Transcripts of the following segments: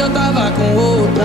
eu tava com outra.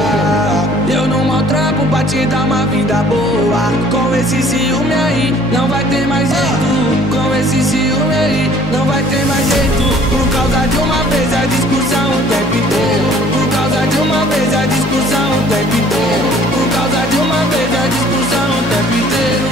Eu não maltrapo pra te dar uma vida boa. Com esse ciúme aí, não vai ter mais jeito. Com esse ciúme aí, não vai ter mais jeito. Por causa de uma vez a discussão o tempo inteiro. Por causa de uma vez a discussão o tempo inteiro. Por causa de uma vez a discussão o tempo inteiro.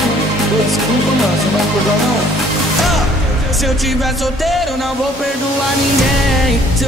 Desculpa, mano, você não acordou não? Se eu tiver solteiro, não vou perdoar ninguém.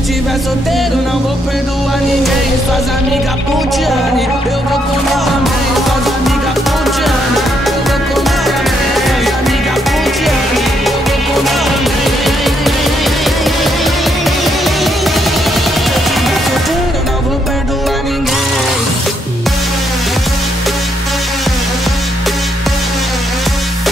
Eu tiver solteiro, não vou perdoar ninguém. Suas amigas putiane, eu vou comer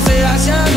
liga, você achando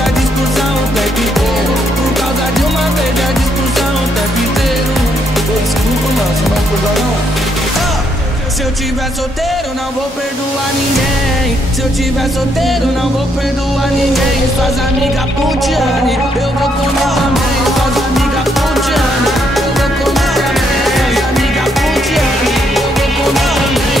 tiver solteiro, não vou perdoar ninguém. Se eu tiver solteiro, não vou perdoar ninguém. Suas amigas putiane, eu vou comer também. Suas amigas putiane, eu vou comer também. Suas amigas putiane, eu vou comer também.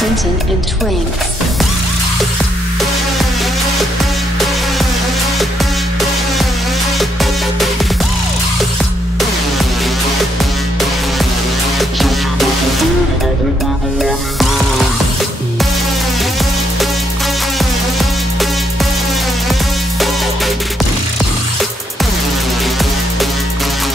Quentin and Twinks.